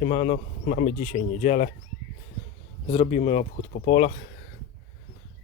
Siemano, mamy dzisiaj niedzielę. Zrobimy obchód po polach.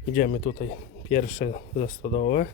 Idziemy tutaj pierwsze za stodołę,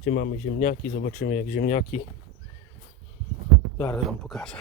gdzie mamy ziemniaki. Zobaczymy jak ziemniaki. Zaraz Wam pokażę.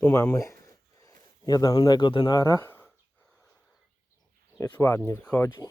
Tu mamy jadalnego denara. Jest ładnie wychodzi.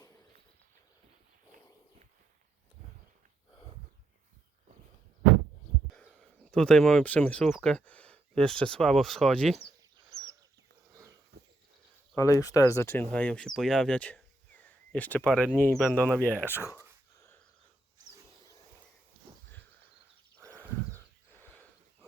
Tutaj mamy przemysłówkę. Jeszcze słabo wschodzi. Ale już też zaczynają się pojawiać. Jeszcze parę dni i będą na wierzchu.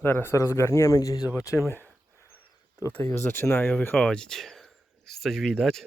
Zaraz rozgarniemy gdzieś, zobaczymy. Tutaj już zaczynają wychodzić. Jest coś widać.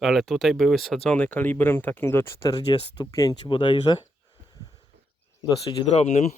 Ale tutaj były sadzone kalibrem takim do 45 bodajże. Dosyć drobnym.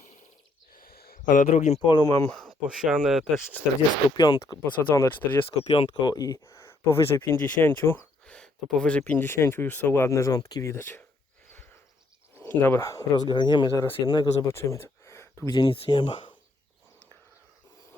A na drugim polu mam posiane też 45, posadzone 45 i powyżej 50. To powyżej 50 już są ładne rządki widać. Dobra, rozgarniemy zaraz jednego, zobaczymy tu gdzie nic nie ma.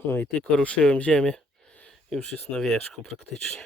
No i tylko ruszyłem ziemię, już jest na wierzchu praktycznie.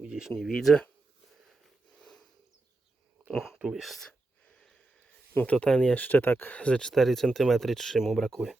Gdzieś nie widzę. O, tu jest. No to ten jeszcze tak ze 4 cm trzymu brakuje.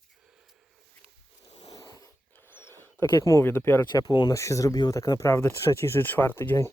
Tak jak mówię, dopiero ciepło u nas się zrobiło tak naprawdę trzeci czy czwarty dzień.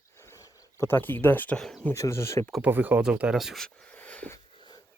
Po takich deszczach myślę, że szybko powychodzą teraz już.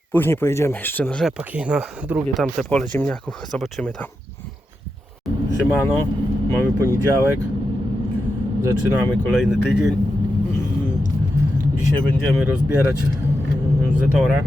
Później pojedziemy jeszcze na rzepak i na drugie tamte pole ziemniaków. Zobaczymy tam. Siemano, mamy poniedziałek. Zaczynamy kolejny tydzień. Dzisiaj będziemy rozbierać mm, Zetora.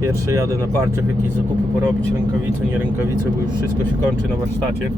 Pierwsze jadę na parciach jakieś zakupy porobić, rękawice, nie rękawice, bo już wszystko się kończy na warsztacie.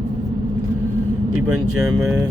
I będziemy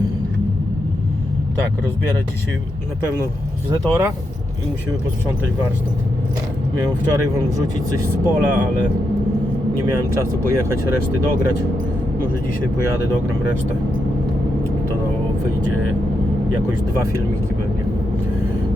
tak, rozbierać dzisiaj na pewno Zetora i musimy posprzątać warsztat. Miałem wczoraj Wam wrzucić coś z pola, ale nie miałem czasu pojechać reszty dograć. Może dzisiaj pojadę, dogram resztę. Wyjdzie jakoś dwa filmiki pewnie.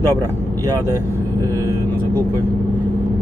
Dobra, jadę yy, na zakupy.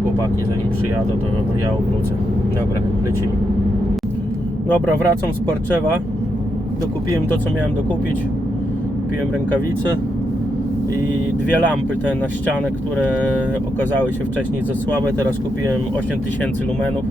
Chłopaki zanim przyjadą, to ja obrócę. Dobra, lecimy. Dobra, wracam z Parczewa. Dokupiłem to, co miałem dokupić. Kupiłem rękawice i dwie lampy te na ścianę, które okazały się wcześniej za słabe. Teraz kupiłem 8000 lumenów.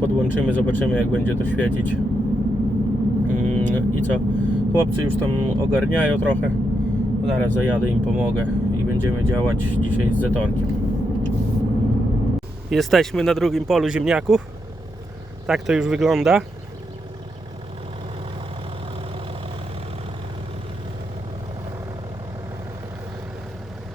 Podłączymy, zobaczymy jak będzie to świecić. I co? Chłopcy już tam ogarniają trochę. Zaraz zajadę im pomogę i będziemy działać dzisiaj z zetorkiem. Jesteśmy na drugim polu ziemniaków. Tak to już wygląda.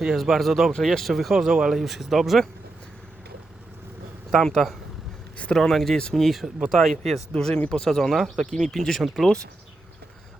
Jest bardzo dobrze. Jeszcze wychodzą, ale już jest dobrze. Tamta strona, gdzie jest mniejsza, bo ta jest dużymi posadzona, takimi 50 plus,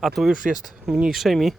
a tu już jest mniejszymi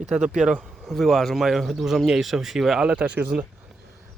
i te dopiero wyłażą, mają dużo mniejszą siłę, ale też już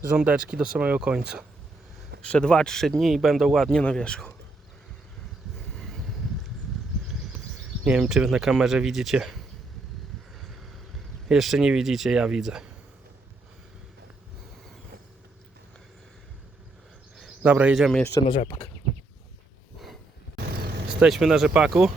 rządeczki do samego końca. Jeszcze 2-3 dni i będą ładnie na wierzchu. Nie wiem, czy na kamerze widzicie. Jeszcze nie widzicie, ja widzę. Dobra, jedziemy jeszcze na rzepak. Jesteśmy na rzepaku.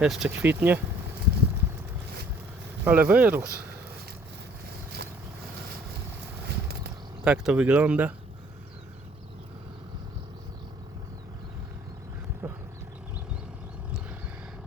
Jeszcze kwitnie. Ale wyrósł. Tak to wygląda.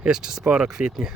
Jeszcze sporo kwitnie.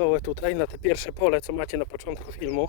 Stodołę tutaj na te pierwsze pole, co macie na początku filmu.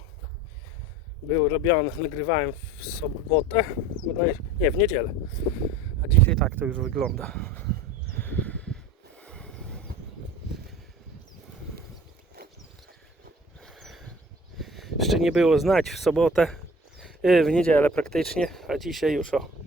Był robiony, nagrywałem w sobotę, bodaj, nie, w niedzielę. A dzisiaj tak to już wygląda. Jeszcze nie było znać w sobotę, yy, w niedzielę praktycznie, a dzisiaj już o.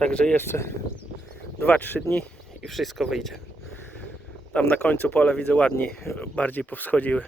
Także jeszcze 2-3 dni i wszystko wyjdzie. Tam na końcu pole widzę ładniej, bardziej powschodziły.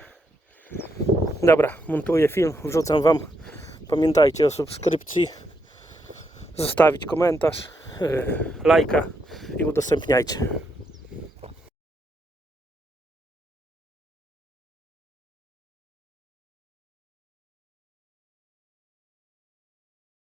Dobra, montuję film, wrzucam Wam. Pamiętajcie o subskrypcji, zostawić komentarz, yy, lajka i udostępniajcie.